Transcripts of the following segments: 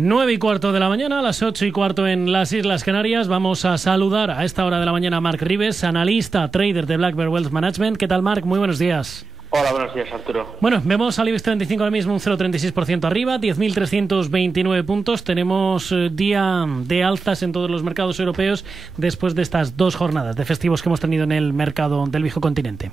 9 y cuarto de la mañana, a las 8 y cuarto en las Islas Canarias. Vamos a saludar a esta hora de la mañana a Mark Rives, analista, trader de Black Bear Wealth Management. ¿Qué tal, Mark? Muy buenos días. Hola, buenos días, Arturo. Bueno, vemos al IBEX 35 ahora mismo un 0,36% arriba, 10.329 puntos. Tenemos eh, día de alzas en todos los mercados europeos después de estas dos jornadas de festivos que hemos tenido en el mercado del viejo continente.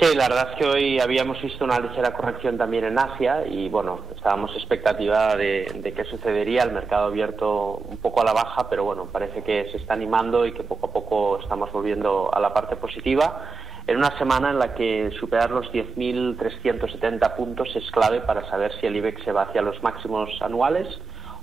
Sí, la verdad es que hoy habíamos visto una ligera corrección también en Asia y bueno, estábamos expectativa de, qué sucedería, el mercado abierto un poco a la baja, pero bueno, parece que se está animando y que poco a poco estamos volviendo a la parte positiva. En una semana en la que superar los 10.370 puntos es clave para saber si el IBEX se va hacia los máximos anuales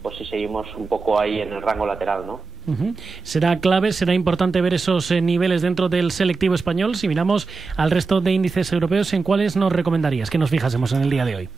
o si seguimos un poco ahí en el rango lateral, ¿no? Será clave, será importante ver esos eh, niveles dentro del selectivo español. Si miramos al resto de índices europeos, ¿en cuáles nos recomendarías que nos fijásemos en el día de hoy?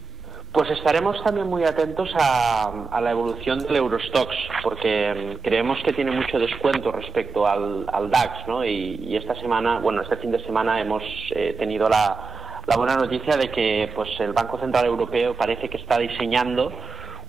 Pues estaremos también muy atentos a, la evolución del Eurostox, porque mm, creemos que tiene mucho descuento respecto al, DAX, ¿no? Y, esta semana, bueno, este fin de semana hemos eh, tenido la, la, buena noticia de que pues el Banco Central Europeo parece que está diseñando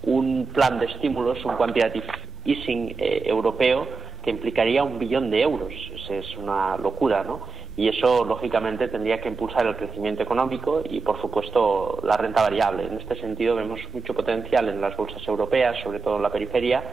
un plan de estímulos, un quantitative easing eh, europeo que implicaría un billón de euros. Es una locura, ¿no? Y eso, lógicamente, tendría que impulsar el crecimiento económico y, por supuesto, la renta variable. En este sentido, vemos mucho potencial en las bolsas europeas, sobre todo en la periferia.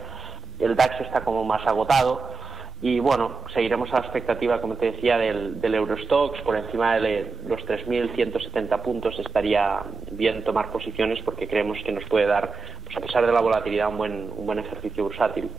El DAX está como más agotado. Y bueno, seguiremos a la expectativa, como te decía, del, del Eurostox. Por encima de los 3.170 puntos estaría bien tomar posiciones porque creemos que nos puede dar, pues a pesar de la volatilidad, un buen, buen ejercicio bursátil.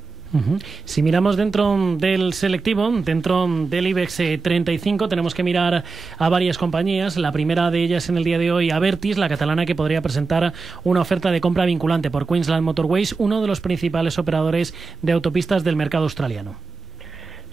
Si miramos dentro del selectivo, dentro del IBEX 35, eh, tenemos que mirar a varias compañías. La primera de ellas en el día de hoy, Avertis, la catalana que podría presentar una oferta de compra vinculante por Queensland Motorways, uno de los principales operadores de autopistas del mercado australiano.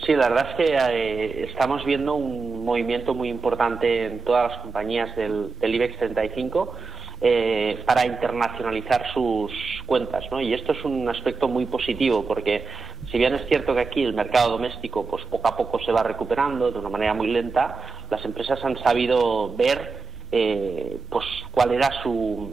Sí, la verdad es que eh, estamos viendo un movimiento muy importante en todas las compañías del, IBEX 35 eh, para internacionalizar sus cuentas, ¿no? Y esto es un aspecto muy positivo porque si bien es cierto que aquí el mercado doméstico pues poco a poco se va recuperando de una manera muy lenta, las empresas han sabido ver eh, pues cuál era su,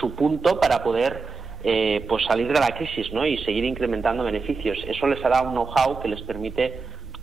su punto para poder eh, pues salir de la crisis ¿no? y seguir incrementando beneficios. Eso les hará un know-how que les permite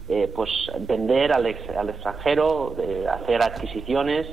eh, pues vender al, al extranjero, hacer adquisiciones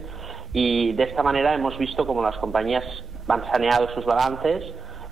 y de esta manera hemos visto como las compañías han saneado sus balances,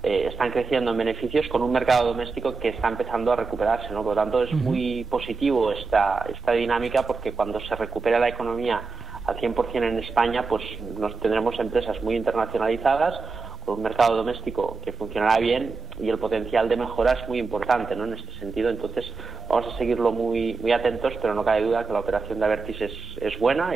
eh, están creciendo en beneficios con un mercado doméstico que está empezando a recuperarse. ¿no? Por lo tanto, es muy positivo esta, esta dinámica porque cuando se recupera la economía al 100% en España, pues nos tendremos empresas muy internacionalizadas con un mercado doméstico que funcionará bien y el potencial de mejora es muy importante ¿no? en este sentido. Entonces vamos a seguirlo muy, muy atentos, pero no cabe duda que la operación de Avertis es, es buena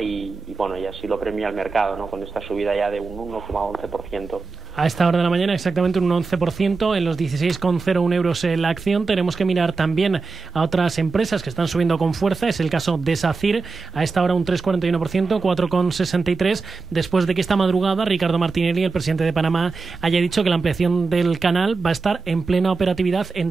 y, bueno, y así lo premia el mercado ¿no? con esta subida ya de un 1,11%. A esta hora de la mañana exactamente un 11%, en los 16,01 euros la acción. Tenemos que mirar también a otras empresas que están subiendo con fuerza. Es el caso de SACIR, a esta hora un 3,41%, 4,63%, después de que esta madrugada Ricardo Martinelli, el presidente de Panamá, haya dicho que la ampliación del canal va a estar en plena operatividad en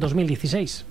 2016.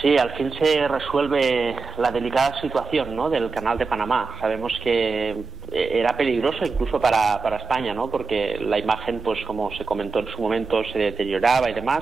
Sí, al fin se resuelve la delicada situación ¿no? del canal de Panamá. Sabemos que eh, era peligroso incluso para, para España, ¿no? porque la imagen, pues como se comentó en su momento, se deterioraba y demás.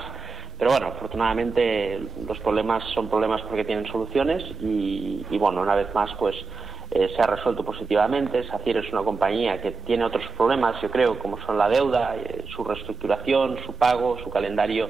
Pero bueno, afortunadamente los problemas son problemas porque tienen soluciones y, y bueno, una vez más, pues eh, se ha resuelto positivamente. SACIR es una compañía que tiene otros problemas, yo creo, como son la deuda, eh, su reestructuración, su pago, su calendario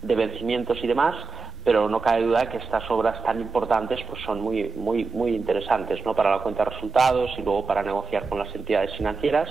de vencimientos y demás, pero no cabe duda que estas obras tan importantes pues son muy muy muy interesantes ¿no? para la cuenta de resultados y luego para negociar con las entidades financieras.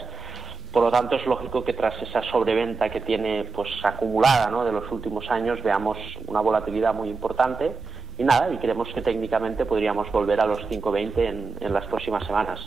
Por lo tanto, es lógico que tras esa sobreventa que tiene pues acumulada ¿no? de los últimos años veamos una volatilidad muy importante y nada, y creemos que técnicamente podríamos volver a los 5.20 en, en las próximas semanas.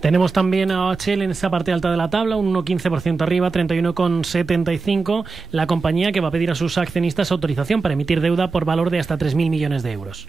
Tenemos también a OHL en esa parte alta de la tabla, un 1,15% arriba, 31,75, la compañía que va a pedir a sus accionistas autorización para emitir deuda por valor de hasta 3.000 millones de euros.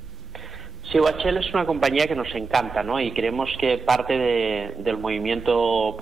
Sí, OHL es una compañía que nos encanta, ¿no? Y creemos que parte del movimiento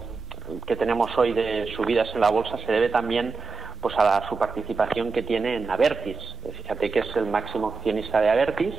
que tenemos hoy de subidas en la bolsa se debe también pues a su participación que tiene en Avertis. Fíjate que es el máximo accionista de Avertis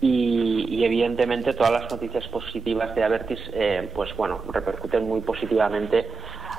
y, evidentemente todas las noticias positivas de Avertis, eh, pues bueno, repercuten muy positivamente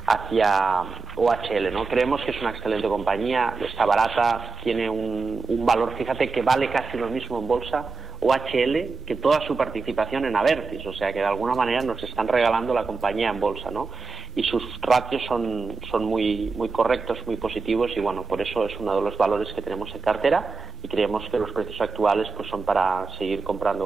hacia OHL, ¿no? Creemos que es una excelente compañía, está barata, tiene un valor, fíjate que vale casi lo mismo en bolsa OHL que toda su participación en Avertis, o sea que de alguna manera nos están regalando la compañía en bolsa, ¿no? Y sus ratios son, son muy, muy correctos, muy positivos y bueno, por eso es uno de los valores que tenemos en cartera y creemos que los precios actuales pues son para seguir comprando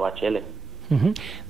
OHL.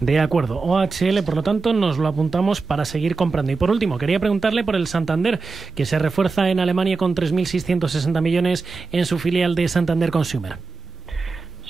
De acuerdo. OHL, por lo tanto, nos lo apuntamos para seguir comprando. Y por último, quería preguntarle por el Santander, que se refuerza en Alemania con 3.660 millones en su filial de Santander Consumer.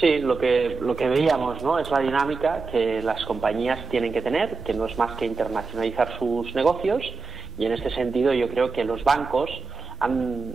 Sí, lo que, lo que veíamos ¿no? es la dinámica que las compañías tienen que tener, que no es más que internacionalizar sus negocios y en este sentido yo creo que los bancos han,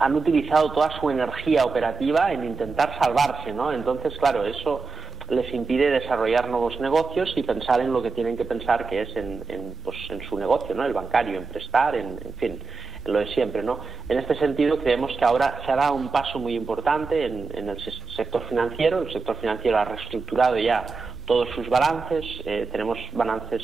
han utilizado toda su energía operativa en intentar salvarse, ¿no? Entonces, claro, eso les impide desarrollar nuevos negocios y pensar en lo que tienen que pensar, que es en, en, pues, en su negocio, ¿no? El bancario, en prestar, en, en fin lo de siempre. ¿no? En este sentido, creemos que ahora se hará un paso muy importante en, el sector financiero. El sector financiero ha reestructurado ya todos sus balances, eh, tenemos balances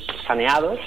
saneados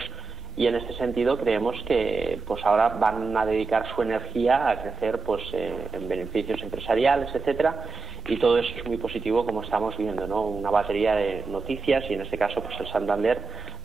y en este sentido creemos que pues ahora van a dedicar su energía a crecer pues eh, en beneficios empresariales etcétera y todo eso es muy positivo como estamos viendo no una batería de noticias y en este caso pues el Santander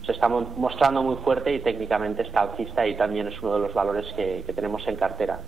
se está mostrando muy fuerte y técnicamente está alcista y también es uno de los valores que, tenemos en cartera.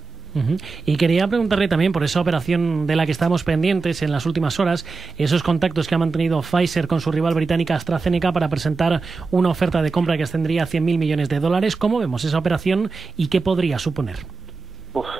Y quería preguntarle también por esa operación de la que estamos pendientes en las últimas horas, esos contactos que ha mantenido Pfizer con su rival británica AstraZeneca para presentar una oferta de compra que ascendería a 100.000 millones de dólares. ¿Cómo vemos esa operación y qué podría suponer?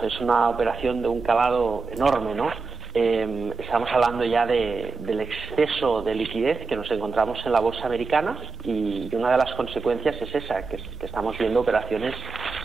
es una operación de un calado enorme, ¿no? Eh, estamos hablando ya de, del exceso de liquidez que nos encontramos en la bolsa americana y, una de las consecuencias es esa, que, estamos viendo operaciones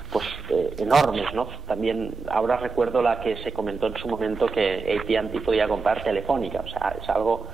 pues eh, enormes, ¿no? También ahora recuerdo la que se comentó en su momento que AT&T podía comprar Telefónica, o sea, es algo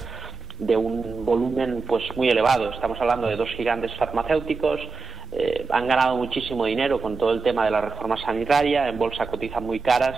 de un volumen pues muy elevado. Estamos hablando de dos gigantes farmacéuticos, eh, han ganado muchísimo dinero con todo el tema de la reforma sanitaria, en bolsa cotizan muy caras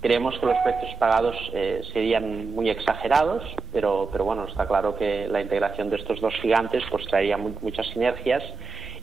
Creemos que los precios pagados eh, serían muy exagerados, pero, pero bueno, está claro que la integración de estos dos gigantes pues traería muchas sinergias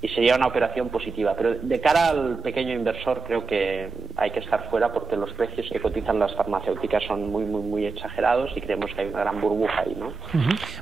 y sería una operación positiva. Pero de cara al pequeño inversor creo que hay que estar fuera porque los precios que cotizan las farmacéuticas son muy, muy, muy exagerados y creemos que hay una gran burbuja ahí, ¿no?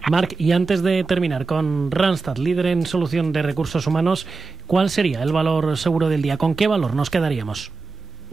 Marc, y antes de terminar con Randstad, líder en solución de recursos humanos, ¿cuál sería el valor seguro del día? ¿Con qué valor nos quedaríamos?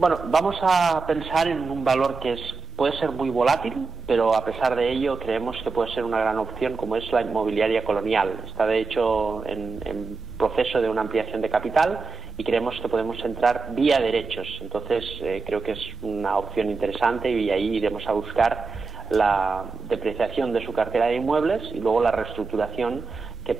Bueno, vamos a pensar en un valor que es, puede ser muy volátil, pero a pesar de ello creemos que puede ser una gran opción como es la inmobiliaria colonial. Está de hecho en, proceso de una ampliación de capital y creemos que podemos entrar vía derechos. Entonces eh, creo que es una opción interesante y ahí iremos a buscar la depreciación de su cartera de inmuebles y luego la reestructuración que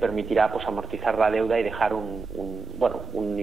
permitirá pues amortizar la deuda y dejar un, bueno un,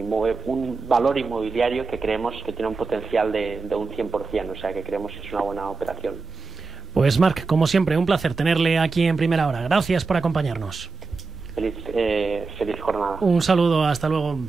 un, valor inmobiliario que creemos que tiene un potencial de, de un 100%, o sea que creemos que es una buena operación. Pues Marc, como siempre, un placer tenerle aquí en primera hora. Gracias por acompañarnos. Feliz, eh, feliz jornada. Un saludo, hasta luego.